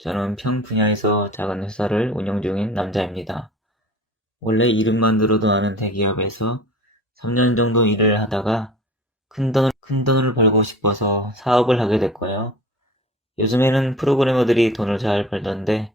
저는 평 분야에서 작은 회사를 운영 중인 남자입니다. 원래 이름만 들어도 아는 대기업에서 3년 정도 일을 하다가 큰 돈을, 큰 돈을 벌고 싶어서 사업을 하게 됐고요. 요즘에는 프로그래머들이 돈을 잘 벌던데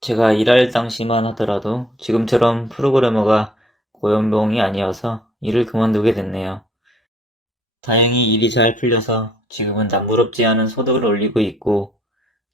제가 일할 당시만 하더라도 지금처럼 프로그래머가 고연봉이 아니어서 일을 그만두게 됐네요. 다행히 일이 잘 풀려서 지금은 남부럽지 않은 소득을 올리고 있고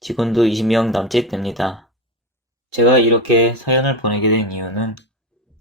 직원도 20명 남짓 됩니다. 제가 이렇게 사연을 보내게 된 이유는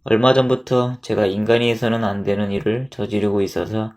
얼마 전부터 제가 인간이 해서는 안 되는 일을 저지르고 있어서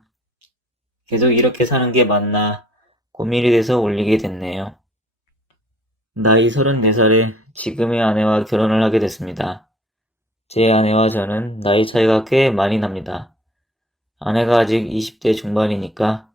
계속 이렇게 사는 게 맞나 고민이 돼서 올리게 됐네요. 나이 34살에 지금의 아내와 결혼을 하게 됐습니다. 제 아내와 저는 나이 차이가 꽤 많이 납니다. 아내가 아직 20대 중반이니까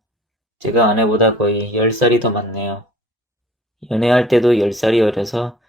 제가 아내보다 거의 10살이 더 많네요. 연애할 때도 10살이 어려서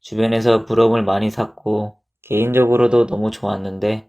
주변에서 부러움을 많이 샀고 개인적으로도 너무 좋았는데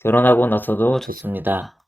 결혼하고 나서도 좋습니다.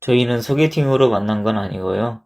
저희는 소개팅으로 만난 건 아니고요.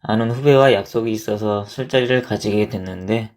아는 후배와 약속이 있어서 술자리를 가지게 됐는데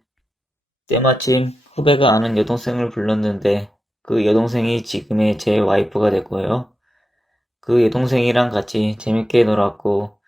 때마침 후배가 아는 여동생을 불렀는데 그 여동생이 지금의 제 와이프가 됐고요. 그 여동생이랑 같이 재밌게 놀았고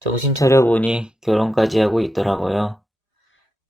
정신 차려보니 결혼까지 하고 있더라고요.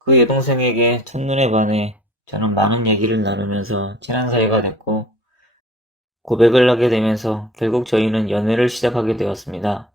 그 여동생에게 첫눈에 반해 저는 많은 얘기를 나누면서 친한 사이가 됐고 고백을 하게 되면서 결국 저희는 연애를 시작하게 되었습니다.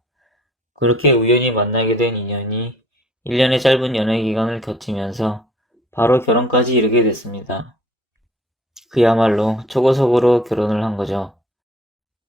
그렇게 우연히 만나게 된 인연이 1년의 짧은 연애 기간을 거치면서 바로 결혼까지 이르게 됐습니다. 그야말로 초고속으로 결혼을 한 거죠.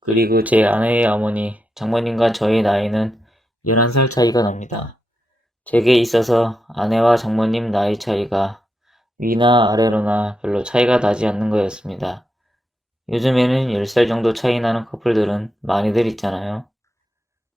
그리고 제 아내의 어머니, 장모님과 저의 나이는 11살 차이가 납니다. 제게 있어서 아내와 장모님 나이 차이가 위나 아래로나 별로 차이가 나지 않는 거였습니다. 요즘에는 10살 정도 차이 나는 커플들은 많이들 있잖아요.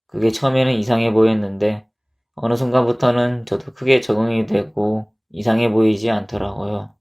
그게 처음에는 이상해 보였는데 어느 순간부터는 저도 크게 적응이 되고 이상해 보이지 않더라고요.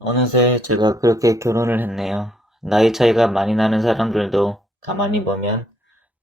어느새 제가 그렇게 결혼을 했네요. 나이 차이가 많이 나는 사람들도 가만히 보면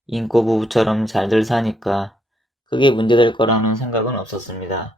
인고 부부처럼 잘들 사니까 크게 문제될 거라는 생각은 없었습니다.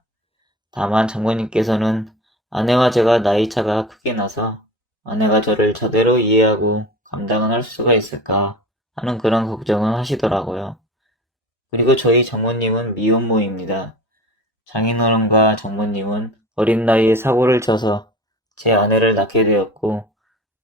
다만 장모님께서는 아내와 제가 나이 차가 크게 나서 아내가 저를 저대로 이해하고 감당은 할 수가 있을까 하는 그런 걱정은 하시더라고요. 그리고 저희 장모님은 미혼모입니다. 장인어른과 장모님은 어린 나이에 사고를 쳐서 제 아내를 낳게 되었고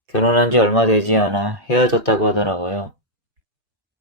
결혼한 지 얼마 되지 않아 헤어졌다고 하더라고요.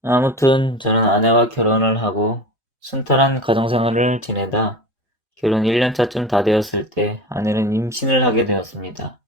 아무튼 저는 아내와 결혼을 하고 순탄한 가정생활을 지내다 결혼 1년차쯤 다 되었을 때 아내는 임신을 하게 되었습니다.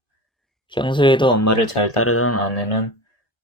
평소에도 엄마를 잘 따르던 아내는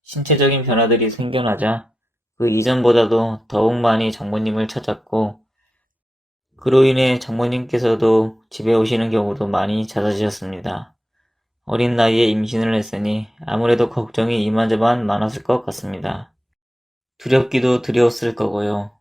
신체적인 변화들이 생겨나자 그 이전보다도 더욱 많이 장모님을 찾았고 그로 인해 장모님께서도 집에 오시는 경우도 많이 잦아지셨습니다. 어린 나이에 임신을 했으니 아무래도 걱정이 이만저만 많았을 것 같습니다. 두렵기도 두려웠을 거고요.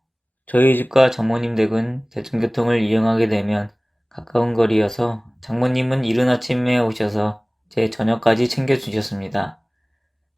저희 집과 장모님 댁은 대중교통을 이용하게 되면 가까운 거리여서 장모님은 이른 아침에 오셔서 제 저녁까지 챙겨주셨습니다.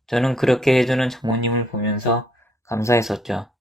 저는 그렇게 해주는 장모님을 보면서 감사했었죠.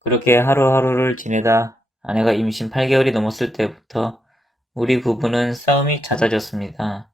그렇게 하루하루를 지내다 아내가 임신 8개월이 넘었을 때부터 우리 부부는 싸움이 잦아졌습니다.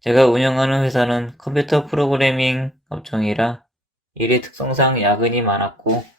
제가 운영하는 회사는 컴퓨터 프로그래밍 업종이라 일의 특성상 야근이 많았고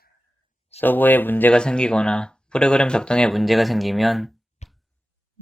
서버에 문제가 생기거나 프로그램 작동에 문제가 생기면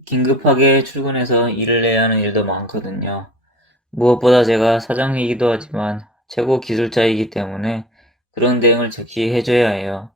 긴급하게 출근해서 일을 해야 하는 일도 많거든요. 무엇보다 제가 사장이기도 하지만 최고 기술자이기 때문에 그런 대응을 즉시 해줘야 해요.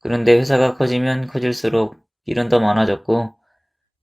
그런데 회사가 커지면 커질수록 일은 더 많아졌고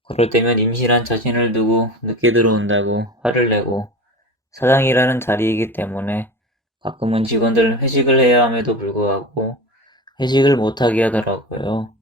그럴 때면 임신한 자신을 두고 늦게 들어온다고 화를 내고 사장이라는 자리이기 때문에 가끔은 직원들 회식을 해야 함에도 불구하고 회식을 못하게 하더라고요.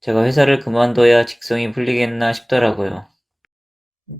제가 회사를 그만둬야 직성이 풀리겠나 싶더라고요.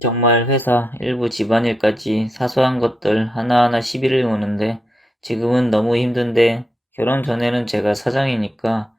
정말 회사, 일부 집안일까지 사소한 것들 하나하나 시비를 거는데 지금은 너무 힘든데 결혼 전에는 제가 사장이니까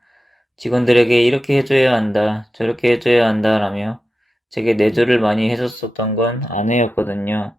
직원들에게 이렇게 해줘야 한다, 저렇게 해줘야 한다 라며 제게 내조를 많이 해줬었던 건 아내였거든요.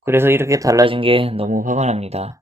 그래서 이렇게 달라진 게 너무 화가 납니다.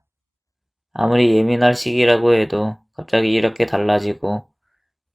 아무리 예민할 시기라고 해도 갑자기 이렇게 달라지고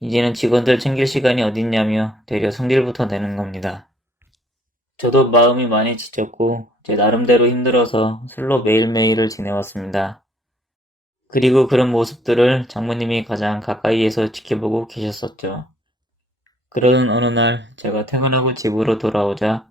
이제는 직원들 챙길 시간이 어딨냐며 되려 성질부터 내는 겁니다. 저도 마음이 많이 지쳤고 제 나름대로 힘들어서 술로 매일매일을 지내왔습니다. 그리고 그런 모습들을 장모님이 가장 가까이에서 지켜보고 계셨었죠. 그러는 어느 날 제가 퇴근하고 집으로 돌아오자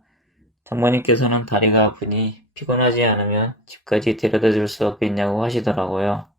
장모님께서는 다리가 아프니 피곤하지 않으면 집까지 데려다 줄 수 없겠냐고 하시더라고요.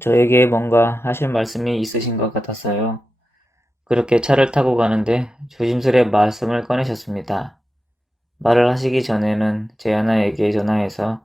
저에게 뭔가 하실 말씀이 있으신 것 같았어요. 그렇게 차를 타고 가는데 조심스레 말씀을 꺼내셨습니다. 말을 하시기 전에는 제아나에게 전화해서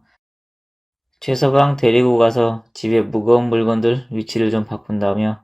최서방 데리고 가서 집에 무거운 물건들 위치를 좀 바꾼다며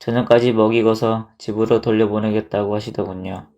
저녁까지 먹이고서 집으로 돌려보내겠다고 하시더군요.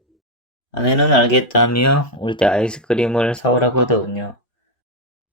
아내는 알겠다며 올 때 아이스크림을 사오라고 하더군요.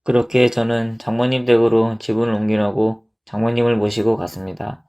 그렇게 저는 장모님 댁으로 집을 옮기려고 장모님을 모시고 갔습니다.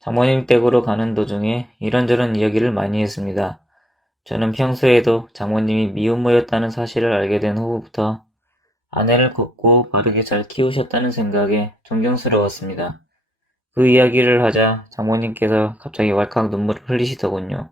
장모님 댁으로 가는 도중에 이런저런 이야기를 많이 했습니다. 저는 평소에도 장모님이 미혼모였다는 사실을 알게 된 후부터 아내를 곱고 바르게 잘 키우셨다는 생각에 존경스러웠습니다. 그 이야기를 하자 장모님께서 갑자기 왈칵 눈물을 흘리시더군요.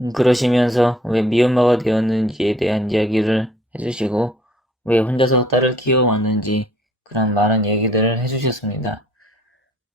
음, 그러시면서 왜 미혼모가 되었는지에 대한 이야기를 해주시고 왜 혼자서 딸을 키워왔는지 그런 많은 얘기들을 해주셨습니다.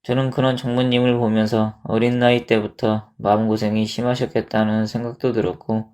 저는 그런 장모님을 보면서 어린 나이 때부터 마음고생이 심하셨겠다는 생각도 들었고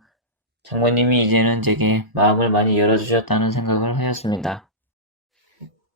장모님이 이제는 제게 마음을 많이 열어주셨다는 생각을 하였습니다.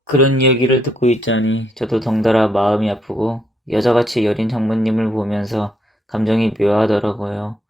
그런 이야기를 듣고 있자니 저도 덩달아 마음이 아프고 여자같이 여린 장모님을 보면서 감정이 묘하더라고요.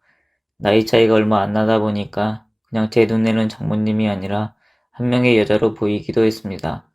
나이 차이가 얼마 안 나다 보니까 그냥 제 눈에는 장모님이 아니라 한 명의 여자로 보이기도 했습니다.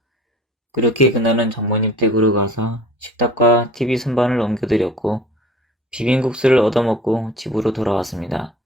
그렇게 그날은 장모님 댁으로 가서 식탁과 TV 선반을 옮겨드렸고 비빔국수를 얻어먹고 집으로 돌아왔습니다.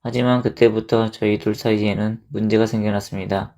하지만 그때부터 저희 둘 사이에는 문제가 생겨났습니다.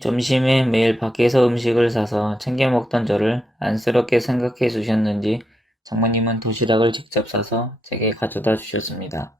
점심에 매일 밖에서 음식을 사서 챙겨 먹던 저를 안쓰럽게 생각해 주셨는지 장모님은 도시락을 직접 사서 제게 가져다 주셨습니다.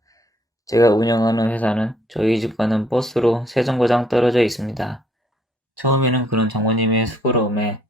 제가 운영하는 회사는 저희 집과는 버스로 세 정거장 떨어져 있습니다. 처음에는 그런 장모님의 수고로움에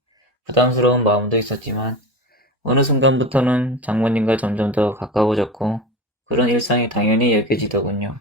부담스러운 마음도 있었지만 어느 순간부터는 장모님과 점점 더 가까워졌고 그런 일상이 당연히 여겨지더군요.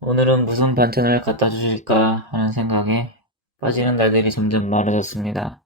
오늘은 무슨 반찬을 갖다 주실까 하는 생각에 빠지는 날들이 점점 많아졌습니다.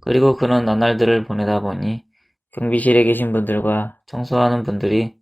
그리고 그런 나날들을 보내다 보니 경비실에 계신 분들과 청소하는 분들이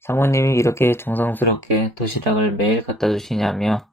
사모님이 이렇게 정성스럽게 도시락을 매일 갖다 주시냐며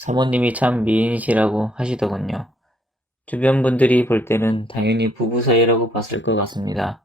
사모님이 참 미인이시라고 하시더군요. 주변 분들이 볼 때는 당연히 부부 사이라고 봤을 것 같습니다.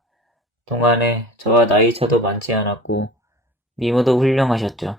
동안에 저와 나이 차도 많지 않았고 미모도 훌륭하셨죠.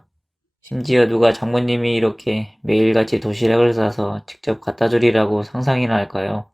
심지어 누가 장모님이 이렇게 매일같이 도시락을 싸서 직접 갖다 주리라고 상상이나 할까요?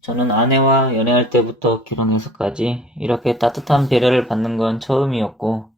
저는 아내와 연애할 때부터 결혼해서까지 이렇게 따뜻한 배려를 받는 건 처음이었고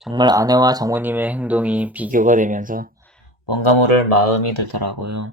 정말 아내와 장모님의 행동이 비교가 되면서 뭔가 모를 마음이 들더라고요.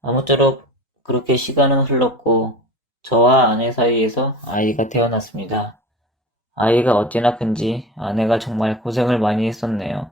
아무쪼록 그렇게 시간은 흘렀고 저와 아내 사이에서 아이가 태어났습니다. 아이가 어찌나 큰지 아내가 정말 고생을 많이 했었네요.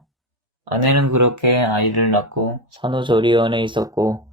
아내는 그렇게 아이를 낳고 산후조리원에 있었고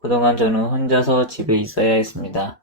그동안 저는 혼자서 집에 있어야 했습니다.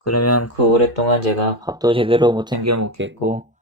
그러면 그 오랫동안 제가 밥도 제대로 못 챙겨 먹겠고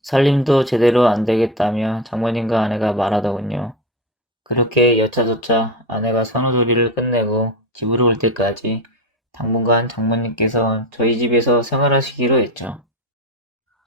살림도 제대로 안 되겠다며 장모님과 아내가 말하더군요. 그렇게 여차저차 아내가 산후조리를 끝내고 집으로 올 때까지 당분간 장모님께서 저희 집에서 생활하시기로 했죠.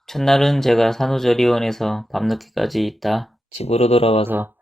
첫날은 제가 산후조리원에서 밤늦게까지 있다 집으로 돌아와서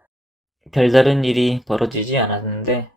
별다른 일이 벌어지지 않았는데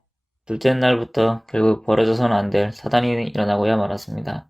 둘째 날부터 결국 벌어져서는 안될 사단이 일어나고야 말았습니다.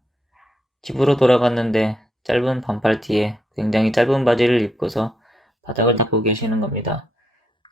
집으로 돌아갔는데 짧은 반팔 티에 굉장히 짧은 바지를 입고서 바닥을 닦고 계시는 겁니다.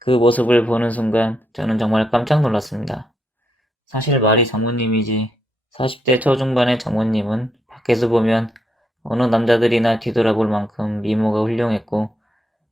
그 모습을 보는 순간 저는 정말 깜짝 놀랐습니다. 사실 말이 장모님이지 40대 초중반의 장모님은 밖에서 보면 어느 남자들이나 뒤돌아볼 만큼 미모가 훌륭했고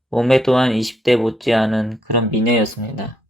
몸매 또한 20대 못지않은 그런 미녀였습니다.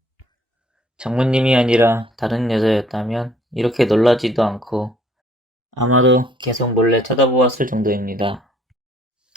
장모님이 아니라 다른 여자였다면 이렇게 놀라지도 않고 아마도 계속 몰래 쳐다보았을 정도입니다.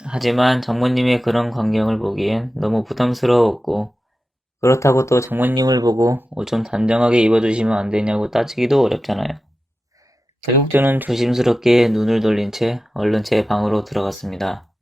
하지만 장모님의 그런 광경을 보기엔 너무 부담스러웠고 그렇다고 또 장모님을 보고 옷 좀 단정하게 입어주시면 안 되냐고 따지기도 어렵잖아요. 결국 저는 조심스럽게 눈을 돌린 채 얼른 제 방으로 들어갔습니다.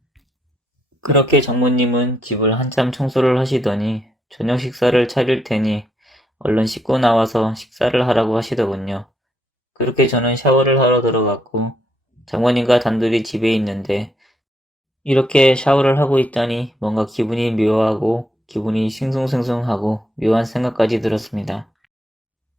그렇게 장모님은 집을 한참 청소를 하시더니 저녁 식사를 차릴 테니 얼른 씻고 나와서 식사를 하라고 하시더군요. 그렇게 저는 샤워를 하러 들어갔고 장모님과 단둘이 집에 있는데 이렇게 샤워를 하고 있다니 뭔가 기분이 묘하고 기분이 싱숭생숭하고 묘한 생각까지 들었습니다.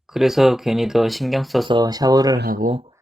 그래서 괜히 더 신경 써서 샤워를 하고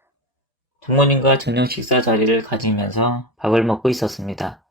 장모님과 저녁 식사 자리를 가지면서 밥을 먹고 있었습니다.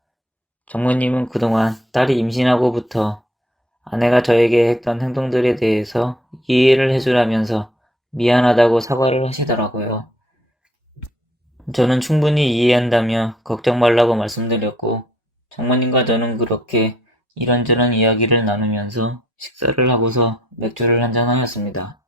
장모님은 그동안 딸이 임신하고부터 아내가 저에게 했던 행동들에 대해서 이해를 해주라면서 미안하다고 사과를 하시더라고요. 저는 충분히 이해한다며 걱정 말라고 말씀드렸고 장모님과 저는 그렇게 이런저런 이야기를 나누면서 식사를 하고서 맥주를 한잔 하였습니다.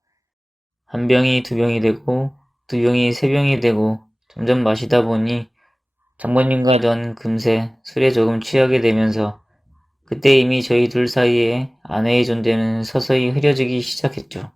한 병이 두 병이 되고 두 병이 세 병이 되고 점점 마시다 보니 장모님과 전 금세 술에 조금 취하게 되면서 그때 이미 저희 둘 사이에 아내의 존재는 서서히 흐려지기 시작했죠.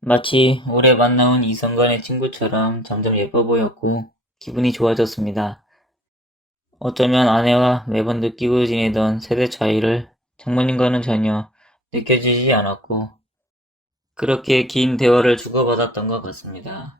마치 오래 만나온 이성 간의 친구처럼 점점 예뻐 보였고 기분이 좋아졌습니다. 어쩌면 아내와 매번 느끼고 지내던 세대 차이를 장모님과는 전혀 느껴지지 않았고 그렇게 긴 대화를 주고받았던 것 같습니다.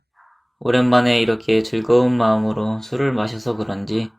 오랜만에 이렇게 즐거운 마음으로 술을 마셔서 그런지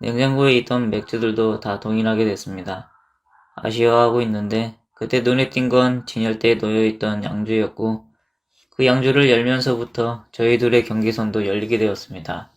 냉장고에 있던 맥주들도 다 동일하게 됐습니다. 아쉬워하고 있는데 그때 눈에 띈 건 진열대에 놓여있던 양주였고 그 양주를 열면서부터 저희 둘의 경계선도 열리게 되었습니다.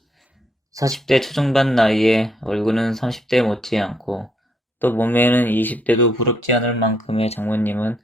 40대 초중반 나이에 얼굴은 30대 못지않고 또 몸매는 20대도 부럽지 않을 만큼의 장모님은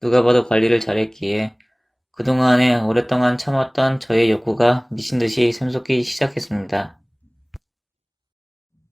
누가 봐도 관리를 잘했기에 그동안에 오랫동안 참았던 저의 욕구가 미친듯이 샘솟기 시작했습니다.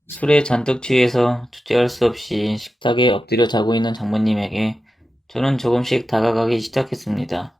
술에 잔뜩 취해서 주체할 수 없이 식탁에 엎드려 자고 있는 장모님에게 저는 조금씩 다가가기 시작했습니다.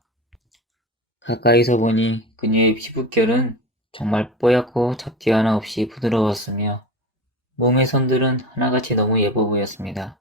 가까이서 보니 그녀의 피부결은 정말 뽀얗고 잡티 하나 없이 부드러웠으며 몸의 선들은 하나같이 너무 예뻐 보였습니다.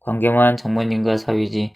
관계만 장모님과 사위지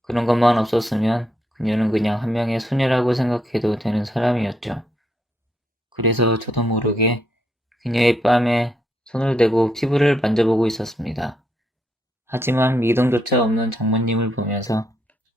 그런 것만 없었으면 그녀는 그냥 한 명의 소녀라고 생각해도 되는 사람이었죠. 그래서 저도 모르게 그녀의 뺨에 손을 대고 피부를 만져보고 있었습니다. 하지만 미동조차 없는 장모님을 보면서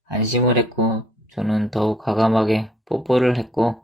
안심을 했고 저는 더욱 과감하게 뽀뽀를 했고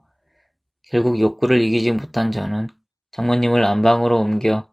결국 욕구를 이기지 못한 저는 장모님을 안방으로 옮겨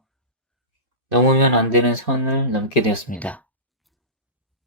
넘으면 안 되는 선을 넘게 되었습니다.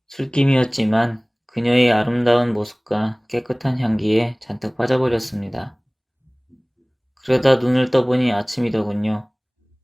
술김이었지만 그녀의 아름다운 모습과 깨끗한 향기에 잔뜩 빠져버렸습니다. 그러다 눈을 떠보니 아침이더군요.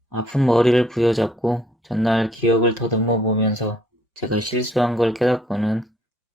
아픈 머리를 부여잡고 전날 기억을 더듬어 보면서 제가 실수한 걸 깨닫고는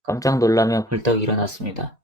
깜짝 놀라며 벌떡 일어났습니다.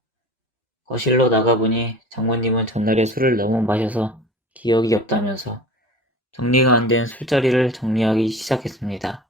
거실로 나가보니 장모님은 전날에 술을 너무 마셔서 기억이 없다면서 정리가 안 된 술자리를 정리하기 시작했습니다.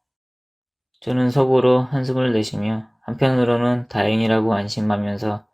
저는 속으로 한숨을 내쉬며 한편으로는 다행이라고 안심하면서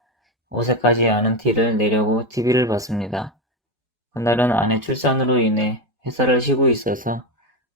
어색하지 않은 티를 내려고 TV를 봤습니다. 그날은 아내 출산으로 인해 회사를 쉬고 있어서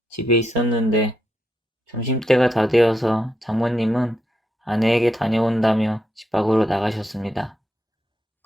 집에 있었는데 점심때가 다 되어서 장모님은 아내에게 다녀온다며 집 밖으로 나가셨습니다.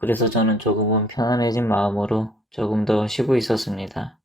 그래서 저는 조금은 편안해진 마음으로 조금 더 쉬고 있었습니다.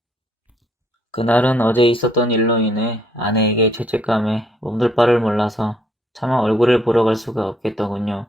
그날은 어제 있었던 일로 인해 아내에게 죄책감에 몸둘 바를 몰라서 차마 얼굴을 보러 갈 수가 없겠더군요.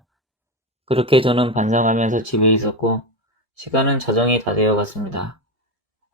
그렇게 저는 반성하면서 집에 있었고 시간은 자정이 다 되어 갔습니다.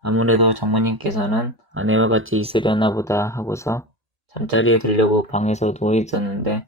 아무래도 장모님께서는 아내와 같이 있으려나 보다 하고서 잠자리에 들려고 방에서 누워 있었는데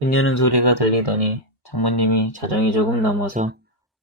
문 여는 소리가 들리더니 장모님이 자정이 조금 넘어서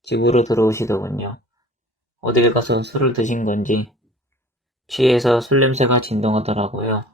집으로 들어오시더군요. 어딜 가서 술을 드신 건지 취해서 술 냄새가 진동하더라고요.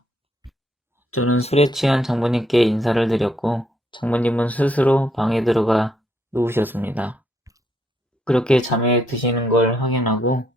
저는 술에 취한 장모님께 인사를 드렸고 장모님은 스스로 방에 들어가 누우셨습니다. 그렇게 잠에 드시는 걸 확인하고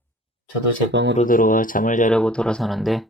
저도 제 방으로 들어와 잠을 자려고 돌아서는데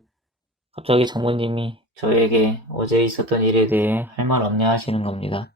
갑자기 장모님이 저에게 어제 있었던 일에 대해 할 말 없냐 하시는 겁니다.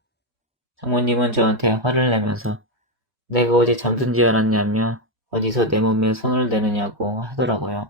장모님은 저한테 화를 내면서 내가 어제 잠든 지 알았냐며 어디서 내 몸에 손을 대느냐고 하더라고요.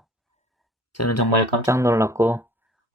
저는 정말 깜짝 놀랐고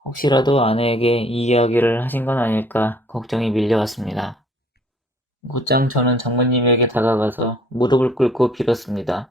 혹시라도 아내에게 이 이야기를 하신 건 아닐까 걱정이 밀려왔습니다. 곧장 저는 장모님에게 다가가서 무릎을 꿇고 빌었습니다.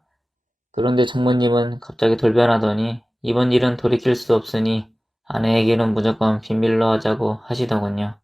그런데 장모님은 갑자기 돌변하더니 이번 일은 돌이킬 수 없으니 아내에게는 무조건 비밀로 하자고 하시더군요.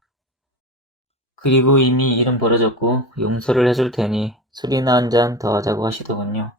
그리고 이미 일은 벌어졌고 용서를 해줄 테니 술이나 한 잔 더 하자고 하시더군요.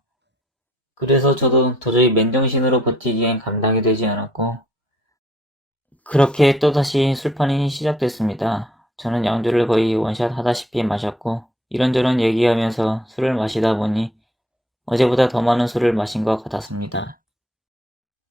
그래서 저도 도저히 맨정신으로 버티기엔 감당이 되지 않았고 그렇게 또다시 술판이 시작됐습니다. 저는 양주를 거의 원샷 하다시피 마셨고 이런저런 얘기하면서 술을 마시다 보니 어제보다 더 많은 술을 마신 것 같았습니다.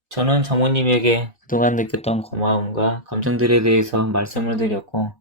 저는 장모님에게 그동안 느꼈던 고마움과 감정들에 대해서 말씀을 드렸고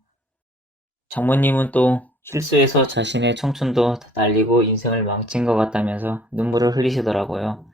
장모님은 또 실수해서 자신의 청춘도 다 날리고 인생을 망친 것 같다면서 눈물을 흘리시더라고요.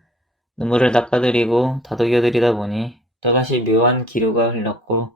눈물을 닦아드리고 다독여드리다 보니 또다시 묘한 기류가 흘렀고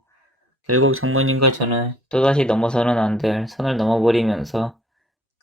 결국 장모님과 저는 또다시 넘어서는 안 될 선을 넘어버리면서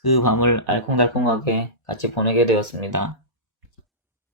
그 밤을 알콩달콩하게 같이 보내게 되었습니다.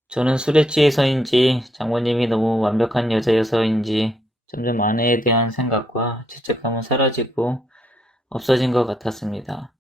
저는 술에 취해서인지 장모님이 너무 완벽한 여자여서인지 점점 아내에 대한 생각과 죄책감은 사라지고 없어진 것 같았습니다.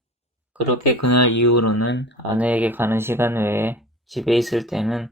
그렇게 그날 이후로는 아내에게 가는 시간 외에 집에 있을 때는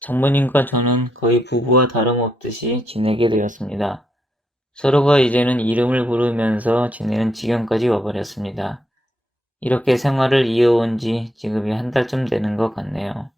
장모님과 저는 거의 부부와 다름없듯이 지내게 되었습니다. 서로가 이제는 이름을 부르면서 지내는 지경까지 와버렸습니다. 이렇게 생활을 이어온 지 지금이 한 달쯤 되는 것 같네요.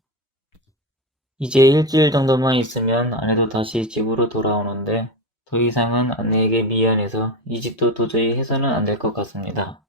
이제 일주일 정도만 있으면 아내도 다시 집으로 돌아오는데 더 이상은 아내에게 미안해서 이 집도 도저히 해서는 안 될 것 같습니다.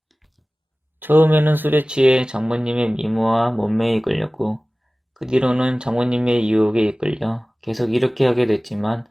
처음에는 술에 취해 장모님의 미모와 몸매에 이끌렸고 그 뒤로는 장모님의 유혹에 이끌려 계속 이렇게 하게 됐지만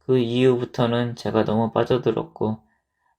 그 이후부터는 제가 너무 빠져들었고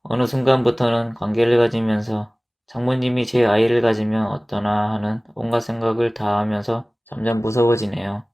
어느 순간부터는 관계를 가지면서 장모님이 제 아이를 가지면 어떠나 하는 온갖 생각을 다 하면서 점점 무서워지네요.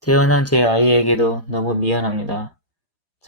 태어난 제 아이에게도 너무 미안합니다.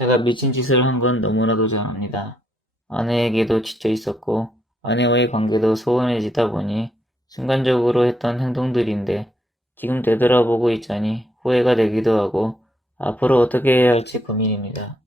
제가 미친 짓을 한 건 너무나도 잘 압니다. 아내에게도 지쳐 있었고 아내와의 관계도 소원해지다 보니 순간적으로 했던 행동들인데 지금 되돌아보고 있자니 후회가 되기도 하고 앞으로 어떻게 해야 할지 고민입니다.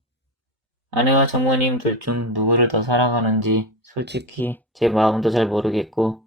아내와 장모님 둘 중 누구를 더 사랑하는지 솔직히 제 마음도 잘 모르겠고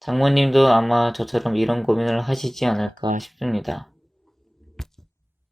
장모님도 아마 저처럼 이런 고민을 하시지 않을까 싶습니다.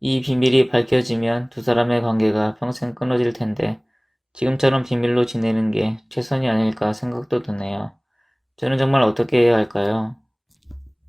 이 비밀이 밝혀지면 두 사람의 관계가 평생 끊어질 텐데 지금처럼 비밀로 지내는 게 최선이 아닐까 생각도 드네요. 저는 정말 어떻게 해야 할까요?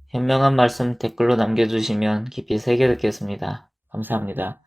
현명한 말씀 댓글로 남겨주시면 깊이 새겨 듣겠습니다. 감사합니다.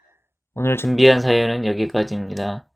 오늘 준비한 사연은 여기까지입니다.